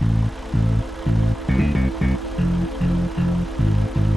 Thank you.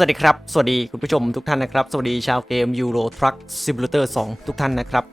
สวัสดีครับ สวัสดีคุณผู้ชมทุกท่านนะครับ สวัสดีชาวเกม Euro Truck Simulator 2 ทุกท่านนะครับ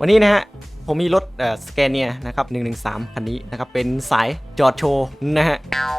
วันนี้นะฮะ ผมมีรถสแกนเนียนะครับ 113 คันนี้นะครับ เป็นสายจอดโชว์นะฮะ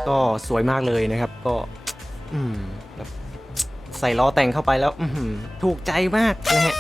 ก็สวยมากเลยนะครับ ก็อืมแบบใส่ล้อแต่งเข้าไปแล้วอือหือถูกใจมากนะฮะ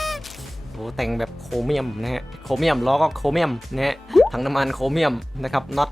โอ้แต่งแบบโครเมียมนะฮะ โครเมียมล้อก็โครเมียมนะฮะ ถังน้ำมันโครเมียมนะครับน็อต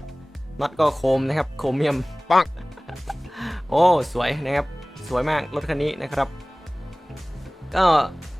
น็อตก็โครมนะครับ โครเมียมปังโอ้สวยนะครับ สวยมากรถคันนี้นะครับ ก็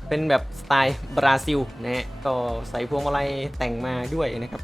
เป็นแบบสไตล์บราซิลนะฮะก็ใส่พวงมาลัยแต่งมาด้วยนะครับ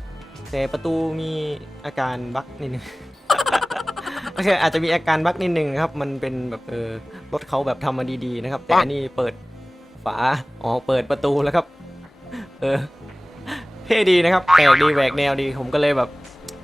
แต่ประตูมีอาการบั๊กนิดนึงโอเคอาจจะมีอาการบั๊กนิดนึงนะครับ มันเป็นแบบเออรถเขาแบบทำมาดีๆนะครับ แต่อันนี้เปิดฝาอ๋อเปิดประตูแล้วครับ เออเท่ดีนะครับแปลกดีแหวกแนวดีผมก็เลยแบบ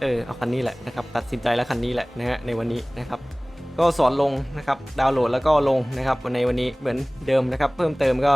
เออเอาคันนี้แหละนะครับ ตัดสินใจแล้วคันนี้แหละนะฮะในวันนี้นะครับ ก็สอนลงนะครับดาวน์โหลดแล้วก็ลงนะครับในวันนี้เหมือนเดิมนะครับ เพิ่มเติมก็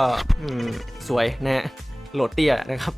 สวยนะฮะโหลดเตี้ยนะครับ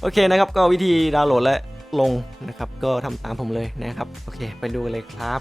โอเคนะครับ ก็วิธีดาวน์โหลดและลงนะครับ ก็ทำตามผมเลยนะครับ โอเค ไปดูกันเลยครับ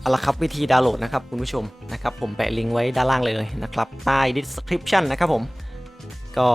เอาละครับวิธีดาวน์โหลดนะครับคุณผู้ชมนะครับ ผมแปะลิงก์ไว้ด้านล่างเลยนะครับใต้ description นะครับผม ก็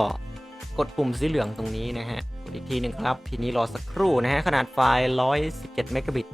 กดปุ่มสีเหลืองตรงนี้นะฮะกดอีกทีหนึ่งครับ ทีนี้รอสักครู่นะฮะขนาดไฟล์ 117 เมกะบิต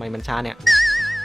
ไมมันช้าเนี่ย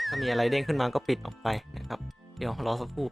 ถ้ามีอะไรเด้งขึ้นมาก็ปิดออกไปนะครับ เดี๋ยวรอสักครู่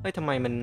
เฮ้ยทำไมมัน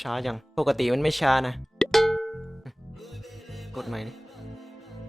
ช้าจัง ปกติมันไม่ช้านะ กดใหม่นี่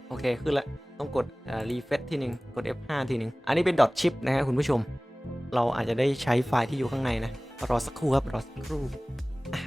โอเคขึ้นละต้องกดรีเฟซทีหนึ่งกด F5 ทีหนึ่งอันนี้เป็นดอทชิปนะฮะคุณผู้ชม เราอาจจะได้ใช้ไฟล์ที่อยู่ข้างในนะ รอสักครู่ครับ รอสักครู่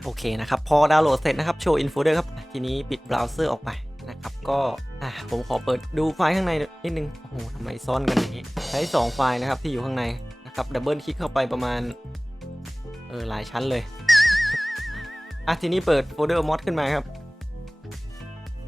โอเคนะครับ พอดาวน์โหลดเสร็จนะครับ โชว์อินโฟเดอร์ครับ ทีนี้ปิดเบราว์เซอร์ออกไป ครับก็อะผมขอเปิดดูไฟล์ข้างในนิดนึงโอ้โหทำไมซ่อนกันอย่างนี้ใช้ 2 ไฟล์นะครับที่อยู่ข้างในนะครับดับเบิลคลิกเข้าไปประมาณเออหลายชั้นเลยอะทีนี้เปิดโฟลเดอร์มอดขึ้นมาครับ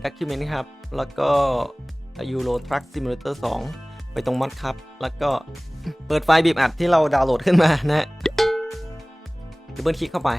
Document ครับ แล้วก็ Euro Truck Simulator 2 ไปตรงมอดครับ แล้วก็เปิดไฟล์บีบอัดที่เราดาวน์โหลดขึ้นมานะฮะดับเบิลคลิกเข้าไป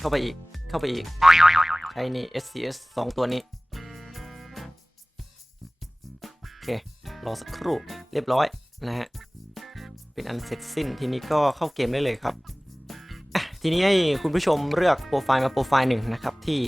เข้าไปอีก เข้าไปอีก ใช้นี่ SCS 2 ตัวนี้ เค รอสักครู่เรียบร้อยนะฮะ เป็นอันเสร็จสิ้นทีนี้ก็เข้าเกมได้เลยครับอะทีนี้ให้คุณผู้ชมเลือกโปรไฟล์มาโปรไฟล์หนึ่งนะครับที่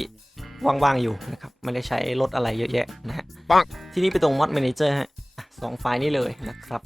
ว่างๆอยู่นะครับไม่ได้ใช้รถอะไรเยอะแยะนะฮะปังทีนี้ไปตรง Mod Manager ฮะอะสองไฟล์นี้เลยนะครับ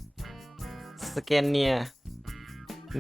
สแกนเนีย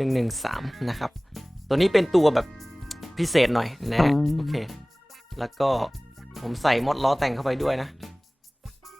113นะครับ ตัวนี้เป็นตัวแบบพิเศษหน่อยนะฮะโอเค แล้วก็ผมใส่มอดล้อแต่งเข้าไปด้วยนะ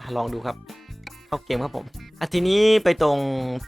อะลองดูครับ เข้าเกมครับผมอะทีนี้ไปตรง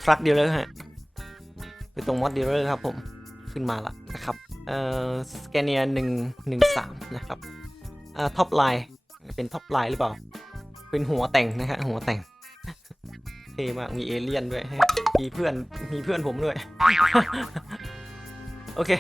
Truck Dealer ฮะไปตรง Mod Dealer ครับผมขึ้นมาละนะครับเอ่อสแกนเนีย113นะครับอ่าท็อปไลน์เป็นท็อปไลน์หรือเปล่า เป็นหัวแต่งนะฮะหัวแต่งเท่มากมีเอเลี่ยนด้วยฮะมีเพื่อนมีเพื่อนผมด้วย โอเค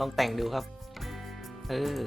ลองแต่งดูครับเออ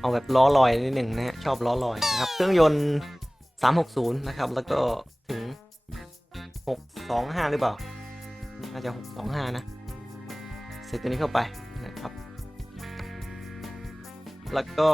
เอาแบบล้อลอยนิดหนึ่งนะฮะชอบล้อลอยนะครับ เครื่องยนต์ 360 นะครับ แล้วก็ถึง 625 หรือเปล่าน่าจะ 625 นะ เสร็จตัวนี้เข้าไปนะครับ แล้วก็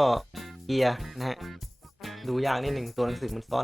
เกียร์นะฮะ ดูยากนิดหนึ่งตัวหนังสือมันซ้อน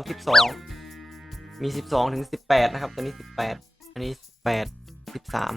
12 มี 12 ถึง 18 นะครับ ตัวนี้ 18 อันนี้ 18 13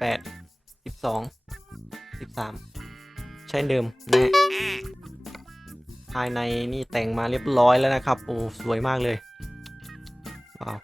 8 12 13 ใช่เดิมนะฮะายในนี่แต่งมาเรียบร้อยแล้วนะครับ โอ้สวยมากเลยว้าว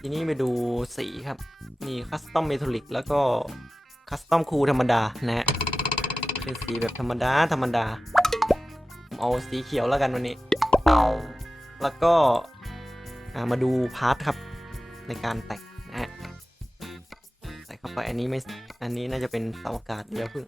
ทีนี้ไปดูสีครับ มีคัสตอมเมทัลลิกแล้วก็คัสตอมคูธรรมดานะฮะเป็นสีแบบธรรมดาธรรมดา ผมเอาสีเขียวแล้วกันวันนี้ แล้วก็มาดูพาร์ทครับ ในการแต่งนะฮะใส่เข้าไปอันนี้ไม่ อันนี้น่าจะเป็นเสาอากาศเดี๋ยวพึ่ง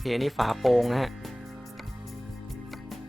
เคอันนี้ฝาโปรงนะฮะ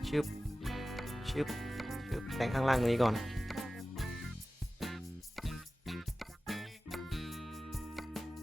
ชึบชึบชึบแต่งข้างล่างตรงนี้ก่อน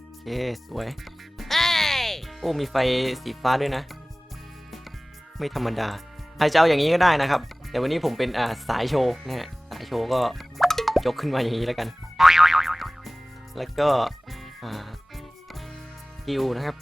โอเค สวยโอ้มีไฟสีฟ้าด้วยนะ ไม่ธรรมดาใครจะเอาอย่างนี้ก็ได้นะครับ แต่วันนี้ผมเป็นอ่าสายโชว์นะฮะสายโชว์ก็ยกขึ้นมาอย่างนี้แล้วกัน แล้วก็อ่ากิวนะครับ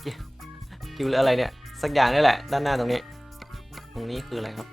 กิวกิวหรืออะไรเนี่ย สักอย่างนี่แหละ ด้านหน้าตรงนี้ ตรงนี้คืออะไรครับ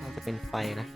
น่าจะเป็นไฟนะ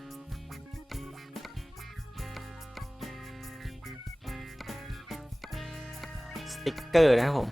สติ๊กเกอร์นะครับผม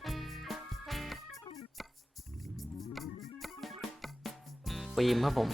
ฟิล์มครับผม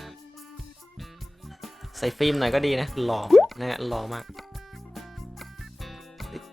ใส่ฟิล์มหน่อยก็ดีนะหล่อนะฮะหล่อมาก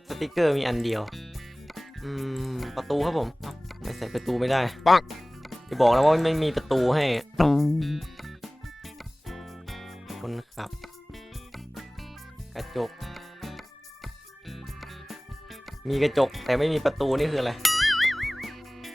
สติ๊กเกอร์มีอันเดียว อืม ประตูครับผม ใส่ประตูไม่ได้ปังจะบอกแล้วว่าไม่มีประตูให้ คนขับ กระจก มีกระจกแต่ไม่มีประตูนี่คืออะไร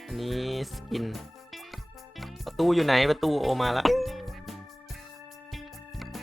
อันนี้สกิน ประตูอยู่ไหนประตูโอมาแล้ว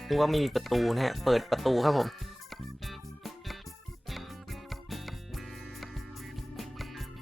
นึกว่าไม่มีประตูนะฮะ เปิดประตูครับผม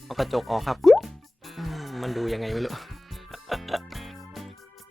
เอากระจกออกครับอืมมัน ดูยังไงไม่รู้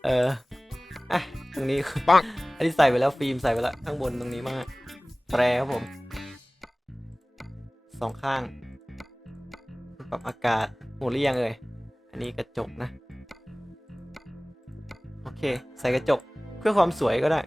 เออ อะ ตรงนี้ปังอันนี้ใส่ไปแล้วฟิล์มใส่ไปแล้วข้างบนตรงนี้มากแตรครับผม สองข้าง ปรับอากาศหมดหรือยังเอ่ยอันนี้กระจกนะ โอเค ใส่กระจกเพื่อความสวยก็ได้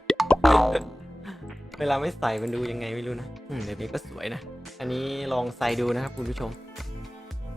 เวลาไม่ใส่มันดูยังไงไม่รู้นะ อืมเดี๋ยวนี้ก็สวยนะ อันนี้ลองใส่ดูนะครับคุณผู้ชม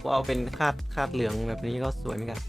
ว่าเอาเป็นคาดคาดเหลืองแบบนี้ก็สวยเหมือนกัน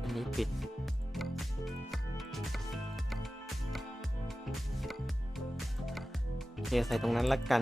อันนี้ปิด โอเคใส่ตรงนั้นละกัน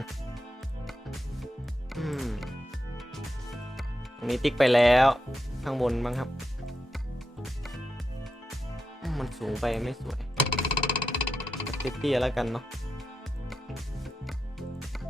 อืม ตรงนี้ติ๊กไปแล้ว ข้างบนบ้างครับมมันสูงไปไม่สวยติ๊กเตี้ยแล้วกันเนาะ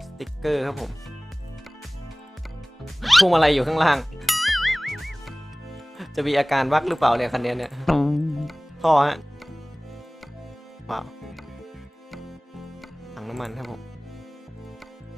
สติ๊กเกอร์ครับผม พวงมาลัยอยู่ข้างล่าง จะมีอาการวักหรือเปล่าเนี่ยคันนี้เนี่ยท่อฮะเปล่าถังน้ำมันครับผม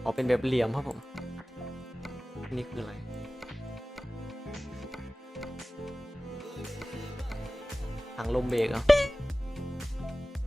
อ๋อเป็นแบบเหลี่ยมครับผมนี่คืออะไรถังลมเบรกเหรอ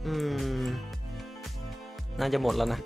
อืม น่าจะหมดแล้วนะ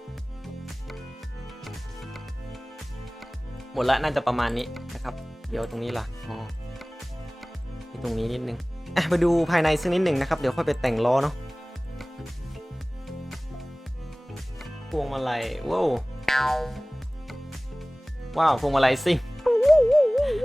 หมดละน่าจะประมาณนี้นะครับ เดี๋ยวตรงนี้ล่ะอ๋อมีตรงนี้นิดนึงอะมาดูภายในสักนิดหนึ่งนะครับ เดี๋ยวค่อยไปแต่งล้อเนาะพวงมาลัยว้าวว้าวพวงมาลัยซิ่ง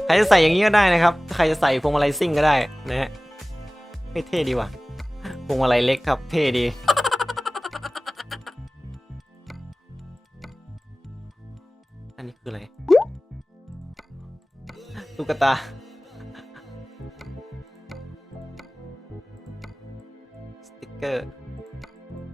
ใครจะใส่อย่างนี้ก็ได้นะครับถ้าใครจะใส่พวงมาลัยซิ่งก็ได้นะฮะไม่เท่ดีว่ะพวงมาลัยเล็กครับ เท่ดี ตุ๊กตา สติกเกอร์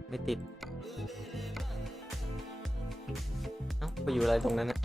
ไม่ติด เอ้าไปอยู่อะไรตรงนั้นนะ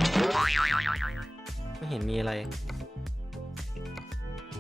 ไม่เห็นมีอะไร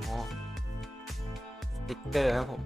อ๋อ สติกเกอร์ครับผม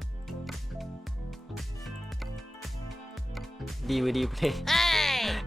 DVD play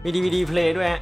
มี DVD play ด้วยฮะ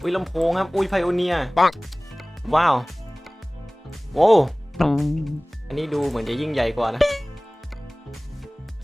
อุ้ยลำโพงครับ อุ้ยไพโอเนียปัง ว้าวโว้วอันนี้ดูเหมือนจะยิ่งใหญ่กว่านะ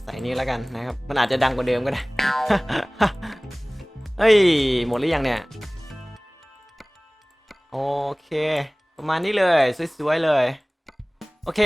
ใส่นี้แล้วกันนะครับ มันอาจจะดังกว่าเดิมก็ได้ เฮ้ย หมดหรือยังเนี่ย โอเค ประมาณนี้เลย สวยๆเลย โอเค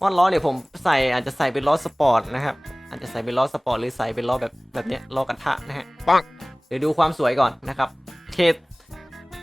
มอนล้อเดี๋ยวผมใส่อาจจะใส่เป็นล้อสปอร์ตนะครับ อาจจะใส่เป็นล้อสปอร์ตหรือใส่เป็นล้อแบบแบบเนี้ยล้อกระทะนะฮะปังเดี๋ยวดูความสวยก่อนนะครับโอเค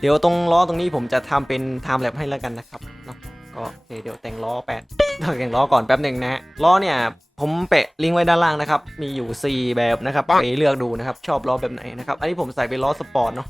เดี๋ยวตรงล้อตรงนี้ผมจะทำเป็นไทม์แลปให้แล้วกันนะครับเนาะก็โอเคเดี๋ยวแต่งล้อแปดแต่งล้อก่อนแป๊บหนึ่งนะฮะล้อเนี่ยผมแปะลิงก์ไว้ด้านล่างนะครับ มีอยู่ 4 แบบนะครับไปเลือกดูนะครับ ชอบล้อแบบไหนนะครับ อันนี้ผมใส่เป็นล้อสปอร์ตเนาะ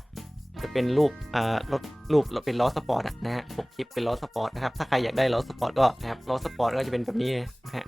จะเป็นรูปอ่ารถรูปเป็นล้อสปอร์ตอะนะฮะปกคลิปเป็นล้อสปอร์ตนะครับ ถ้าใครอยากได้ล้อสปอร์ตก็นะครับล้อสปอร์ตก็จะเป็นแบบนี้นะฮะ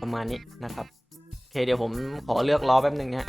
ประมาณนี้นะครับโอเคเดี๋ยวผมขอเลือกล้อแป๊บหนึ่งนะฮะ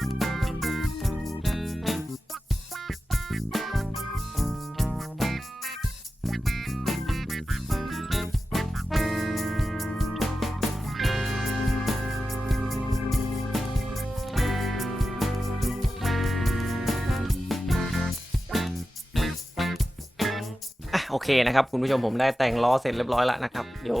นะครับ คุณผู้ชมผมได้แต่งล้อเสร็จเรียบร้อยแล้วนะครับ เดี๋ยว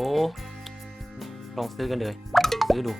ลองซื้อกันเลย ซื้อดู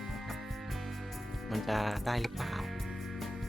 มันจะได้หรือเปล่า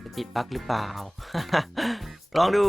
จะติดบั๊กหรือเปล่า ลองดู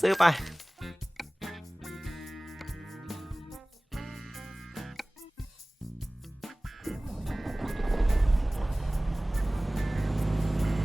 ซื้อไป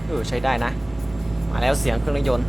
เออใช้ได้นะ มาแล้วเสียงเครื่องยนต์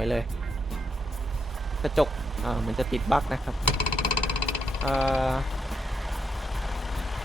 สวยเลย กระจกอ่าเหมือนจะติดบั๊กนะครับอ่า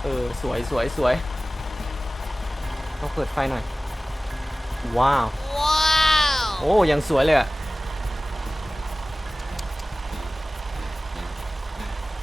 เออสวยสวยสวยต้องเปิดไฟหน่อยว้าว โอ้ยังสวยเลยอะ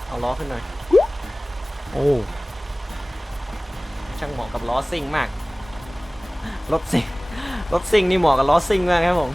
เอาล้อขึ้นหน่อย โอ้ช่างเหมาะกับล้อซิ่งมาก รถซิ่ง รถซิ่งนี่เหมาะกับล้อซิ่งมากครับผม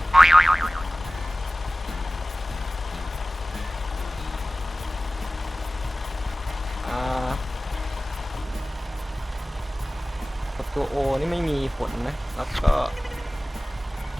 อ่ากับ ตัวโอนี่ไม่มีผลนะ แล้วก็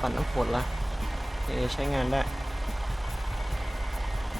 ปัดน้ำฝนละเอใช้งานได้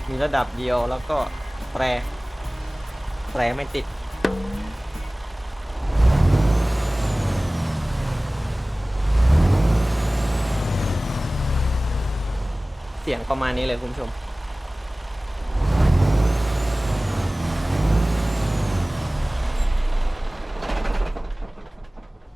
มีระดับเดียวแล้วก็แปร แปรไม่ติดเสียงประมาณนี้เลยคุณผู้ชม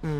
อื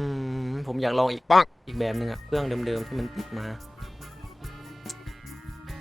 ม ผม อยากลองอีกปังอีกแบบหนึ่งอะเครื่องเดิมๆที่มันติดมา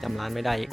จำร้านไม่ได้อีก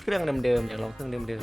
เครื่องเดิมๆอยากลองเครื่องเดิม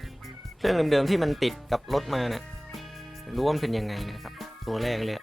ๆเครื่องเดิมๆที่มันติดกับรถมาเนี่ยรู้ว่ามันเป็นยังไงนะครับ ตัวแรกเลย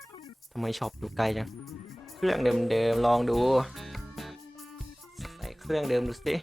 ทำไมช็อปอยู่ไกลจังเครื่องเดิมๆลองดูใส่เครื่องเดิมดูสิ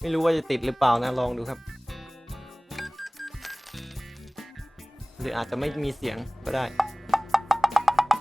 ไม่รู้ว่าจะติดหรือเปล่านะลองดูครับ หรืออาจจะไม่มีเสียงก็ได้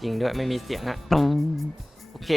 จริงด้วยไม่มีเสียงฮะโอเค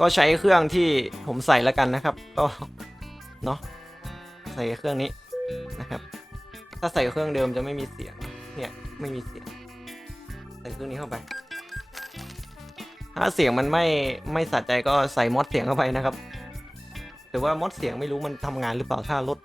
ก็ใช้เครื่องที่ผมใส่แล้วกันนะครับ ก็เนาะใส่เครื่องนี้นะครับ ถ้าใส่เครื่องเดิมจะไม่มีเสียงเนี่ยไม่มีเสียง ใส่เครื่องนี้เข้าไป ถ้าเสียงมันไม่ไม่สะใจก็ใส่มอดเสียงเข้าไปนะครับ แต่ว่ามอดเสียงไม่รู้มันทำงานหรือเปล่าถ้ารถ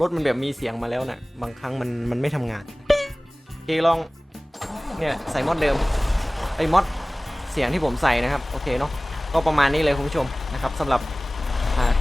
รถมันแบบมีเสียงมาแล้วนะ่ะ บางครั้งมันมันไม่ทำงานโอเคลองเนี่ยใส่มอดเดิมไอ้มอดเสียงที่ผมใส่นะครับโอเคเนาะก็ประมาณนี้เลยคุณผู้ชมนะครับสำหรับ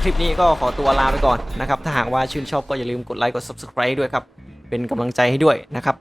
คลิปนี้ก็ขอตัวลาไปก่อนนะครับถ้าหากว่าชื่นชอบก็อย่าลืมกดไลค์กด subscribe ด้วยครับเป็นกำลังใจให้ด้วยนะครับ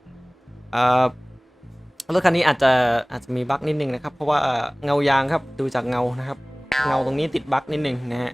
รถคันนี้อาจจะอาจจะมีบั๊กนิดนึงนะครับเพราะว่าเงายางครับดูจากเงานะครับเงาตรงนี้ติดบั๊กนิดนึงนะฮะ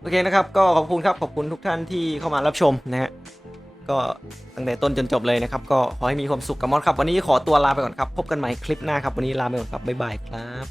โอเคนะครับก็ขอบคุณครับขอบคุณทุกท่านที่เข้ามารับชมนะฮะ ก็ตั้งแต่ต้นจนจบเลยนะครับ ก็ขอให้มีความสุขกับมอสครับ วันนี้ขอตัวลาไปก่อนครับ พบกันใหม่คลิปหน้าครับ วันนี้ลาไปก่อนครับ บ๊ายบายครับ